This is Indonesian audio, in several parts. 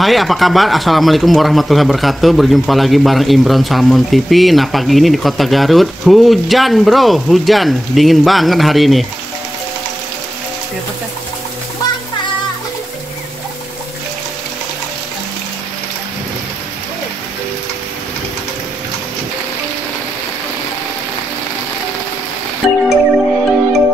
Hai apa kabar? Assalamualaikum warahmatullahi wabarakatuh. Berjumpa lagi bareng Imron Salmon TV Nah pagi ini di kota Garut Hujan bro. Hujan Dingin banget hari ini.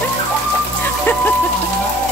Ha ha ha ha!